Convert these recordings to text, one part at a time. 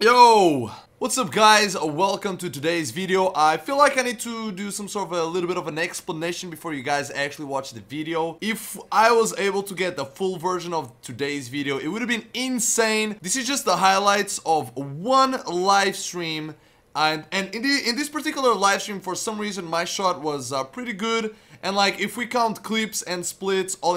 Yo! What's up guys? Welcome to today's video. I feel like I need to do some sort of a little bit of an explanation before you guys actually watch the video. If I was able to get the full version of today's video, it would have been insane. This is just the highlights of one live stream and, and in, the, in this particular live stream, for some reason, my shot was uh, pretty good. And like, if we count clips and splits all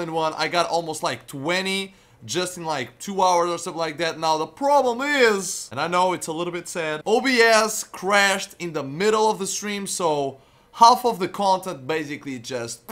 in one, I got almost like 20 just in like two hours or something like that. Now the problem is, and I know it's a little bit sad, OBS crashed in the middle of the stream, so half of the content basically just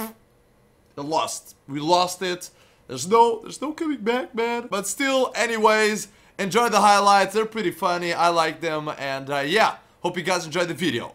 lost. We lost it. There's no, there's no coming back, man. But still, anyways, enjoy the highlights. They're pretty funny. I like them, and uh, yeah, hope you guys enjoyed the video.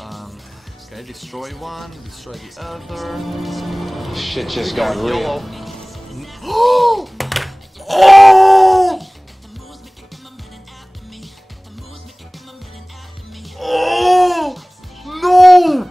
Um, okay, destroy one, destroy the other. Shit just got real. Oh! Oh! Oh! No!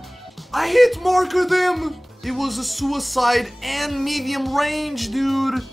I hit marker them! It was a suicide and medium range, dude!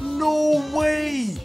No way!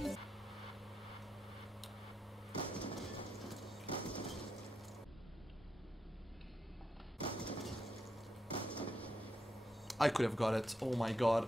I could have got it. Oh my god.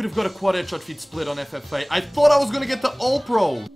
Could have got a quad headshot feed split on FFA. I thought I was gonna get the All Pro.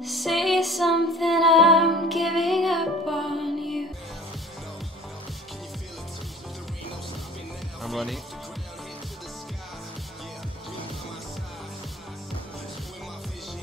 Say something, I'm giving up on you. I'm running.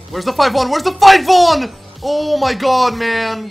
Where's the 5-1? Where's the 5-1? Oh my god, man.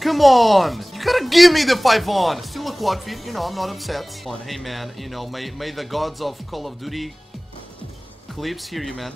Come on. You gotta give me the 5-1. Still a quad feed. You know, I'm not upset. On, hey, man. You know, may, may the gods of Call of Duty clips hear you, man.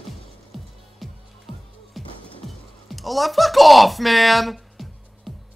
Oh, fuck off, man.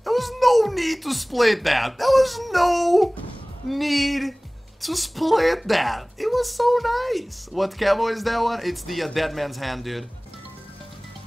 There was no need to split that. There was no need to split that. It was so nice. What camo is that one? It's the uh, dead man's hand, dude.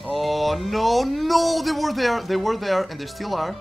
Oh, no, no, they were there. They were there, and they still are.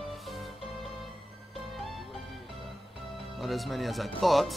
Not as many as I thought.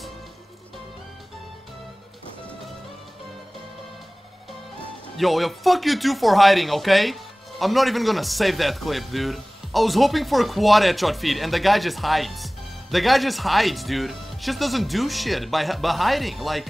Yo, yo, fuck you two for hiding, okay? I'm not even gonna save that clip, dude. I was hoping for a quad headshot feed, and the guy just hides. The guy just hides, dude. Just doesn't do shit by, by hiding. Like,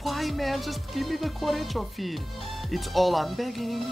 why, man? Just give me the quad headshot feed. It's all I'm begging.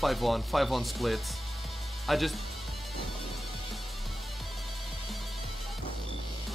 Five one, five one splits. I just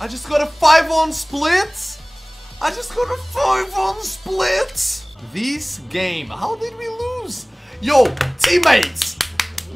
I just got a 5 on split! I just got a 5 on split! This game, how did we lose? Yo, teammates!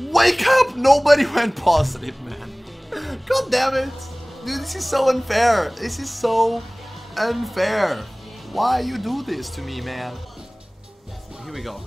Wake up! Nobody went positive, man. God damn it. Dude, this is so unfair. This is so unfair. Why you do this to me, man? Here we go.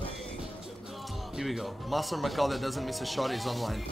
Here we go. Master Macau that doesn't miss a shot is online.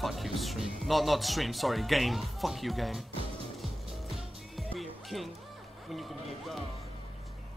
Fuck you, stream. Not not stream, sorry, game. Fuck you, game.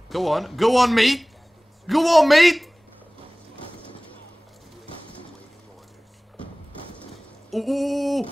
Go on, go on, mate. Go on, mate. Ooh.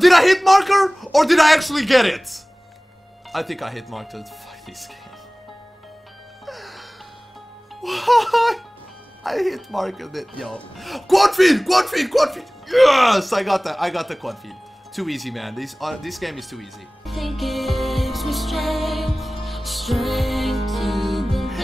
Did I hit marker or did I actually get it? I think I hit marker. Fuck this game. Why? I hit marker that yo. Quad feed, quad feed, quad feed. Yes, I got the I got the quad feed. Too easy, man. This uh, this game is too easy.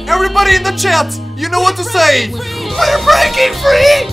Everybody in the chat, you know what to say. We're breaking free.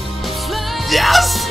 Yes.